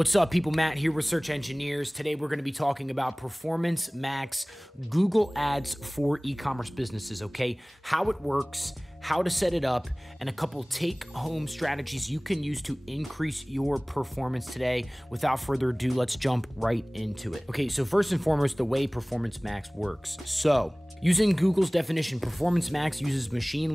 What's up, people? Matt here with Search Engineers. Today we're going to be talking about Performance Max Google Ads for e commerce businesses, okay? How it works, how to set it up, and a couple take home strategies you can use to increase your performance today. Without further ado, let's jump right into it. Okay, so first and foremost, the way Performance Max works. So, Using Google's definition, Performance Max uses machine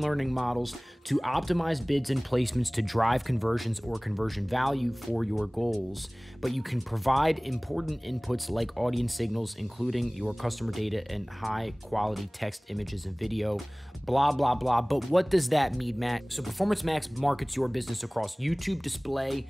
learning models to optimize bids and placements to drive conversions or conversion value for your goals. But you can provide important inputs like audience signals, including your customer data and high quality text, images, and video, blah, blah, blah. But what does that mean, Matt? So, Performance Max markets your business across YouTube display,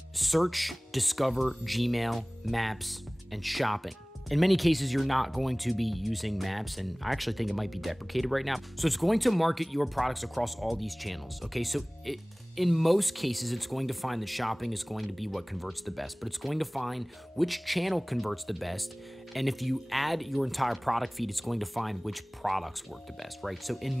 search, discover, Gmail, maps, and shopping. In many cases, you're not going to be using maps, and I actually think it might be deprecated right now. So it's going to market your products across all these channels. Okay, so it, in most cases, it's going to find that shopping is going to be what converts the best, but it's going to find which channel converts the best. And if you add your entire product feed, it's going to find which products work the best, right? So in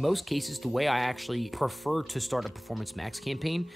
most cases, the way I actually prefer to start a Performance Max campaign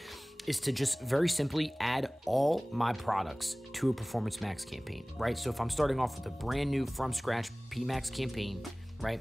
is to just very simply add all my products to a Performance Max campaign, right? So if I'm starting off with a brand new from scratch PMax campaign, right?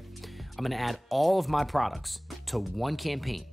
I'm gonna add all of my products to one campaign.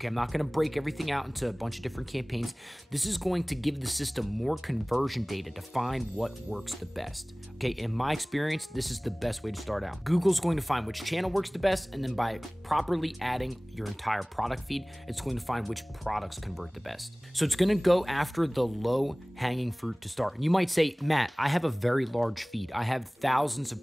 Okay, I'm not going to break everything out into a bunch of different campaigns. This is going to give the system more conversion data to find what works the best. Okay, in my experience, this is the best way to start out. Google's going to find which channel works the best, and then by properly adding your entire product feed, it's going to find which products convert the best. So it's going to go after the low hanging fruit to start. And you might say, Matt, I have a very large feed. I have thousands of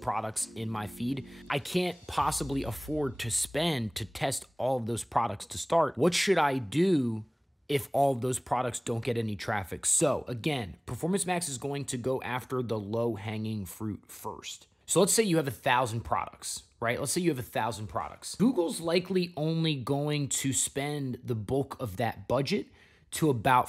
products in my feed. I can't possibly afford to spend to test all of those products to start. What should I do if all of those products don't get any traffic. So again, Performance Max is going to go after the low hanging fruit first. So let's say you have a thousand products, right? Let's say you have a thousand products. Google's likely only going to spend the bulk of that budget to about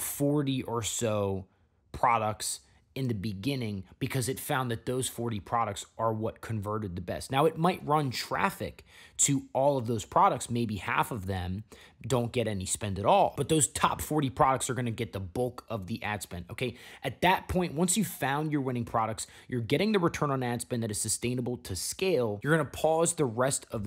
40 or so products in the beginning because it found that those 40 products are what converted the best. Now, it might run traffic to all of those products, maybe half of them don't get any spend at all, but those top 40 products are going to get the bulk of the ad spend. Okay. At that point, once you've found your winning products, you're getting the return on ad spend that is sustainable to scale. You're going to pause the rest of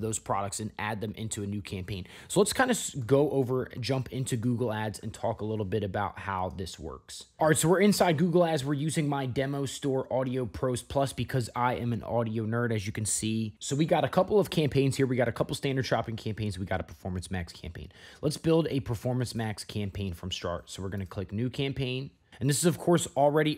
those products and add them into a new campaign. So let's kind of go over, jump into Google Ads and talk a little bit about how this works. All right. So we're inside Google Ads. We're using my demo store Audio Pros Plus because I am an audio nerd, as you can see. So we got a couple of campaigns here. We got a couple standard shopping campaigns. We got a Performance Max campaign. Let's build a Performance Max campaign from start. So we're going to click New Campaign. And this is, of course, already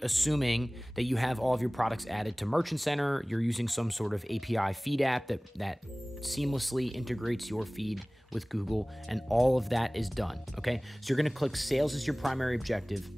assuming that you have all of your products added to Merchant Center. You're using some sort of API feed app that, that seamlessly integrates your feed with Google, and all of that is done. Okay, so you're going to click Sales as your primary objective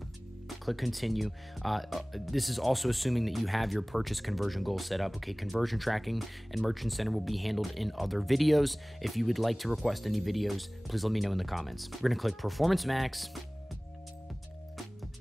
click continue. Uh, uh, this is also assuming that you have your purchase conversion goal set up. Okay, conversion tracking and merchant center will be handled in other videos. If you would like to request any videos, please let me know in the comments. We're gonna click performance max,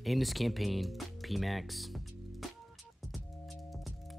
aim this campaign, PMax,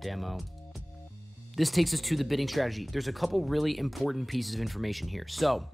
demo. This takes us to the bidding strategy. There's a couple really important pieces of information here. So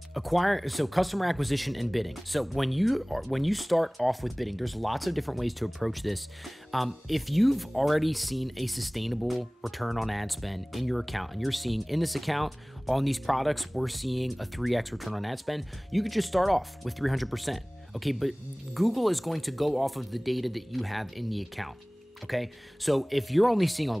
acquire so customer acquisition and bidding. So when you are when you start off with bidding there's lots of different ways to approach this. Um, if you've already seen a sustainable return on ad spend in your account and you're seeing in this account on these products we're seeing a 3x return on ad spend you could just start off with 300% okay? But google is going to go off of the data that you have in the account okay? So if you're only seeing a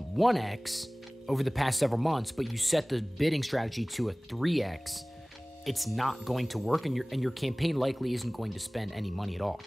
1x over the past several months but you set the bidding strategy to a 3x it's not going to work and your and your campaign likely isn't going to spend any money at all.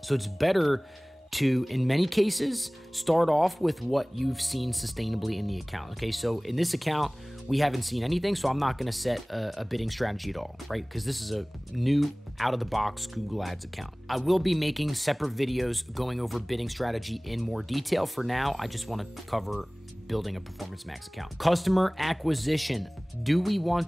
So it's better to in many cases start off with what you've seen sustainably in the account. Okay? So in this account, we haven't seen anything, so I'm not going to set a, a, bidding strategy at all, right? Because this is a new out of the box Google Ads account. I will be making separate videos going over bidding strategy in more detail. For now, I just want to cover building a Performance Max account. Customer acquisition. Do we want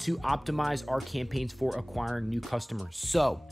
to optimize our campaigns for acquiring new customers? So,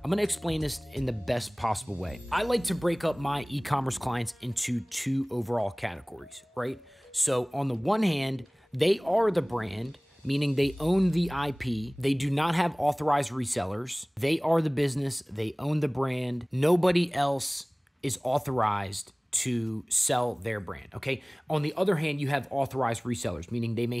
I'm going to explain this in the best possible way. I like to break up my e commerce clients into two overall categories, right? So, on the one hand, they are the brand, meaning they own the IP. They do not have authorized resellers. They are the business. They own the brand. Nobody else is authorized to sell their brand. Okay. On the other hand, you have authorized resellers, meaning they may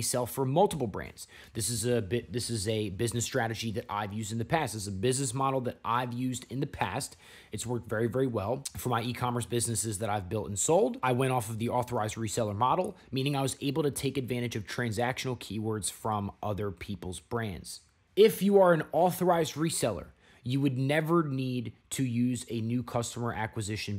sell for multiple brands. This is a bit. This is a business strategy that I've used in the past. It's a business model that I've used in the past. It's worked very, very well for my e-commerce businesses that I've built and sold. I went off of the authorized reseller model, meaning I was able to take advantage of transactional keywords from other people's brands. If you are an authorized reseller, you would never need to use a new customer acquisition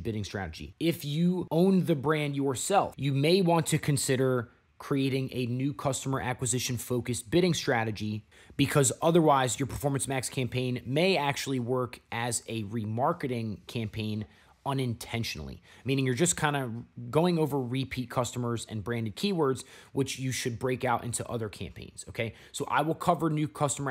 bidding strategy. If you own the brand yourself, you may want to consider creating a new customer acquisition focused bidding strategy because otherwise your Performance Max campaign may actually work as a remarketing campaign unintentionally, meaning you're just kind of going over repeat customers and branded keywords, which you should break out into other campaigns. Okay. So I will cover new customer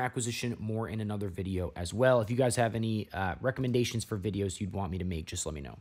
acquisition more in another video as well. If you guys have any uh, recommendations for videos you'd want me to make, just let me know.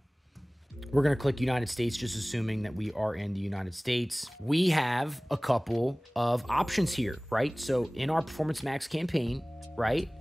We're going to click United States, just assuming that we are in the United States. We have a couple of options here, right? So in our Performance Max campaign, right,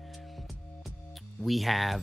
we have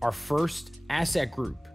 our first asset group.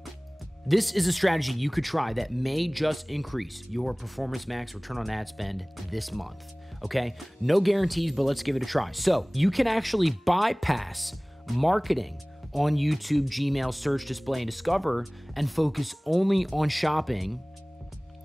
This is a strategy you could try that may just increase your Performance Max return on ad spend this month. Okay, no guarantees, but let's give it a try. So you can actually bypass marketing on YouTube, Gmail, search, display, and discover and focus only on shopping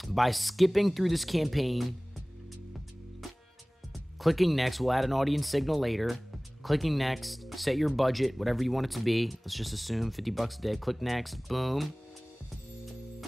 by skipping through this campaign, clicking next. We'll add an audience signal later clicking next, set your budget, whatever you want it to be. Let's just assume 50 bucks a day. Click next, boom.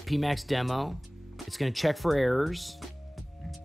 PMax demo. It's gonna check for errors.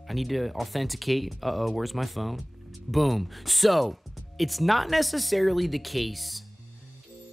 I need to authenticate. Uh oh, where's my phone? Boom. So it's not necessarily the case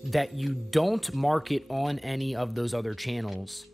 that you don't market on any of those other channels.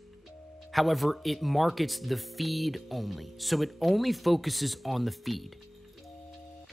However, it markets the feed only. So it only focuses on the feed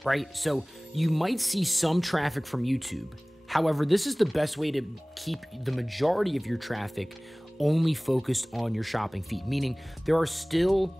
right? So you might see some traffic from YouTube. However, this is the best way to keep the majority of your traffic only focused on your shopping feed, meaning there are still,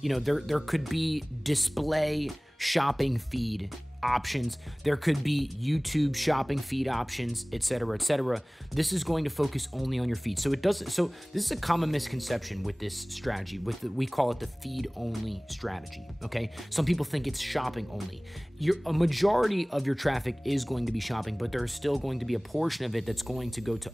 you know, there there could be display shopping feed options. There could be YouTube shopping feed options, etc., etc. This is going to focus only on your feed. So it doesn't. So this is a common misconception with this strategy. With the, we call it the feed only strategy. Okay. Some people think it's shopping only. Your a majority of your traffic is going to be shopping, but there's still going to be a portion of it that's going to go to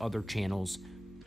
other channels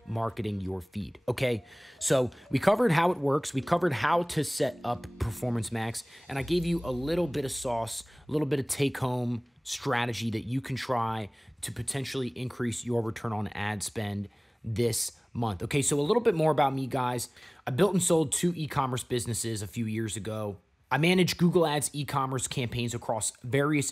marketing your feed. Okay, so we covered how it works, we covered how to set up Performance Max, and I gave you a little bit of sauce, a little bit of take home strategy that you can try to potentially increase your return on ad spend this month. Okay, so a little bit more about me, guys. I built and sold two e commerce businesses a few years ago. I manage Google Ads e commerce campaigns across various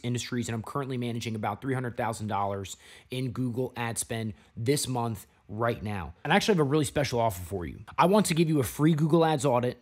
industries, and I'm currently managing about $300,000 in Google ad spend this month right now. And I actually have a really special offer for you. I want to give you a free Google Ads audit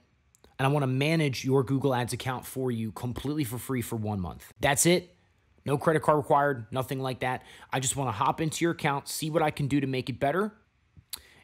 and I want to manage your Google Ads account for you completely for free for one month. That's it. No credit card required, nothing like that. I just want to hop into your account, see what I can do to make it better.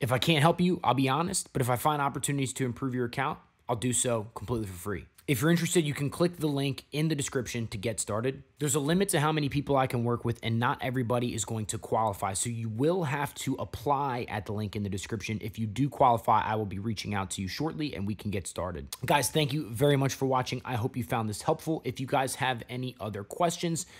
If I can't help you, I'll be honest, but if I find opportunities to improve your account, I'll do so completely for free. If you're interested, you can click the link in the description to get started. There's a limit to how many people I can work with, and not everybody is going to qualify. So you will have to apply at the link in the description. If you do qualify, I will be reaching out to you shortly and we can get started. Guys, thank you very much for watching. I hope you found this helpful. If you guys have any other questions,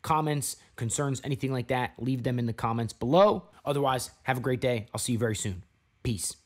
comments, concerns, anything like that, leave them in the comments below. Otherwise, have a great day. I'll see you very soon. Peace.